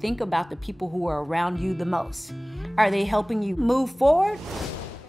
Think about the people who are around you the most. Are they helping you move forward?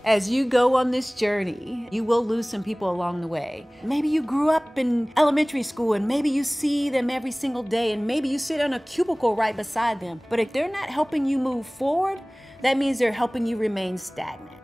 As you go on this journey, you will lose some people along the way. Maybe you grew up in elementary school and maybe you see them every single day and maybe you sit on a cubicle right beside them. But if they're not helping you move forward, that means they're helping you remain stagnant.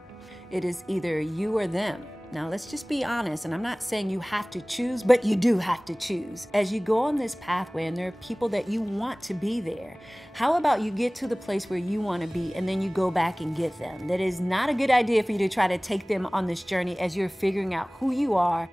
It is either you or them. Now, let's just be honest, and I'm not saying you have to choose, but you do have to choose. As you go on this pathway and there are people that you want to be there, how about you get to the place where you want to be and then you go back and get them? That is not a good idea for you to try to take them on this journey as you're figuring out who you are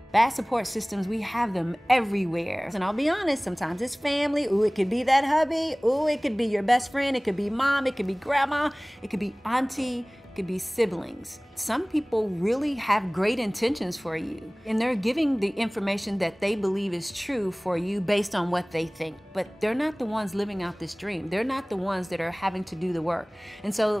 Bad support systems, we have them everywhere. And I'll be honest, sometimes it's family. Ooh, it could be that hubby. Ooh, it could be your best friend. It could be mom. It could be grandma. It could be auntie could be siblings. Some people really have great intentions for you, and they're giving the information that they believe is true for you based on what they think. But they're not the ones living out this dream. They're not the ones that are having to do the work. And so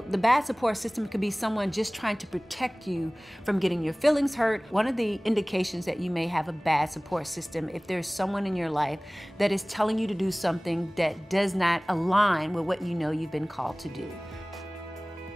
the bad support system could be someone just trying to protect you from getting your feelings hurt. One of the indications that you may have a bad support system if there's someone in your life that is telling you to do something that does not align with what you know you've been called to do.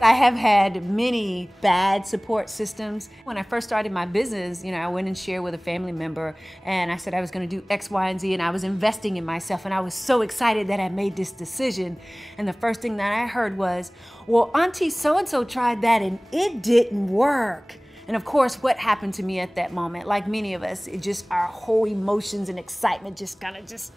I have had many bad support systems. When I first started my business, you know, I went and shared with a family member and I said I was going to do X, Y, and Z and I was investing in myself and I was so excited that I made this decision. And the first thing that I heard was, well, Auntie so-and-so tried that and it didn't work. And of course, what happened to me at that moment, like many of us, it just our whole emotions and excitement just kind of just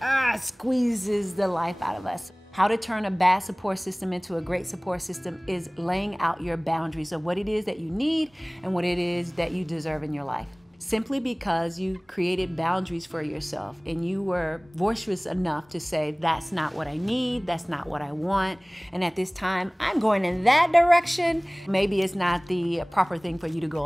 ah squeezes the life out of us. How to turn a bad support system into a great support system is laying out your boundaries of what it is that you need and what it is that you deserve in your life. Simply because you created boundaries for yourself and you were boisterous enough to say, That's not what I need, that's not what I want, and at this time I'm going in that direction, maybe it's not the proper thing for you to go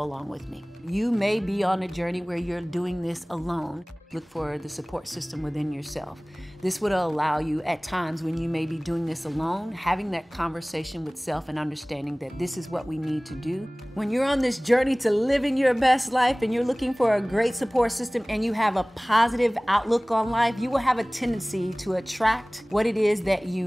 along with me. You may be on a journey where you're doing this alone. Look for the support system within yourself. This would allow you at times when you may be doing this alone, having that conversation with self and understanding that this is what we need to do. When you're on this journey to living your best life and you're looking for a great support system and you have a positive outlook on life, you will have a tendency to attract what it is that you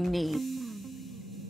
need.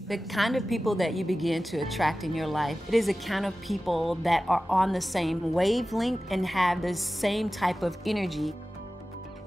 The kind of people that you begin to attract in your life, it is a kind of people that are on the same wavelength and have the same type of energy.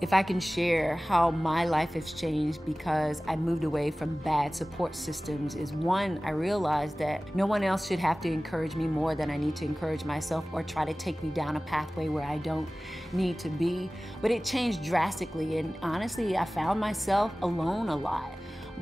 If I can share how my life has changed because I moved away from bad support systems, is one, I realized that no one else should have to encourage me more than I need to encourage myself or try to take me down a pathway where I don't need to be. But it changed drastically, and honestly, I found myself alone a lot.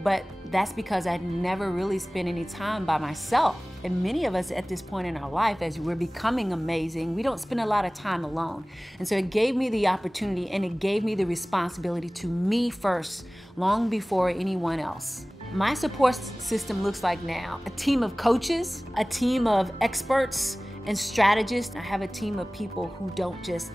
But that's because I'd never really spent any time by myself. And many of us at this point in our life, as we're becoming amazing, we don't spend a lot of time alone. And so it gave me the opportunity and it gave me the responsibility to me first, long before anyone else. My support system looks like now a team of coaches, a team of experts, and strategists. I have a team of people who don't just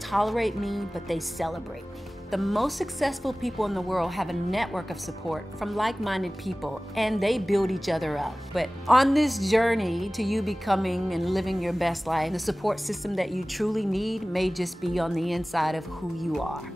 tolerate me, but they celebrate me. The most successful people in the world have a network of support from like minded people and they build each other up. But on this journey to you becoming and living your best life, the support system that you truly need may just be on the inside of who you are.